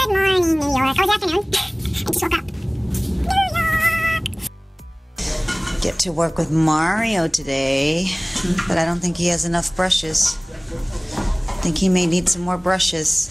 Good morning, New York. Oh, good afternoon. I just woke up. New York. Get to work with Mario today, but I don't think he has enough brushes. I think he may need some more brushes.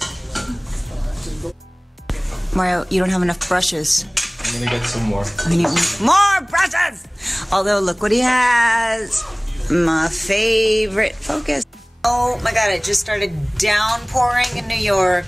Mario, you don't have enough brushes. I'm gonna get some more. We need more brushes! Although, look what he has. My favorite focus. Oh my god, it just started downpouring in New York.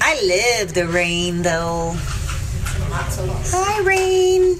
I live the rain though. Hi, rain.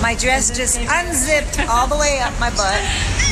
My dress just unzipped all the way up my butt.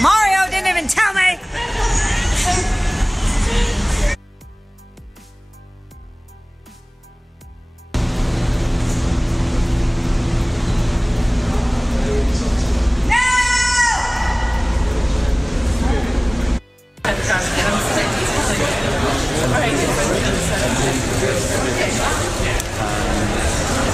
Mario didn't even tell me.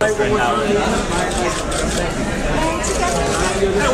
We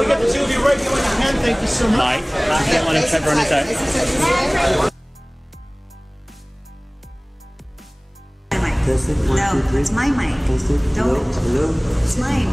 got the two of you right here you can. Thank you so much. Mike, I don't on his own. No, it's my mic. Don't. It's mine.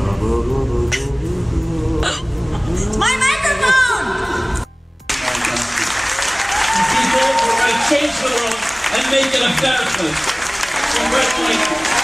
it's my microphone! people who are going to change the world and make it a better place. Congratulations.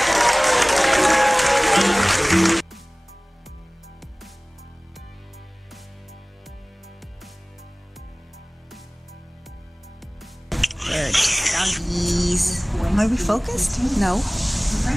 Doggies. Am I refocused? No.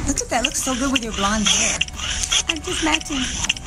Look at that. Looks so good with your blonde hair. I'm just matching.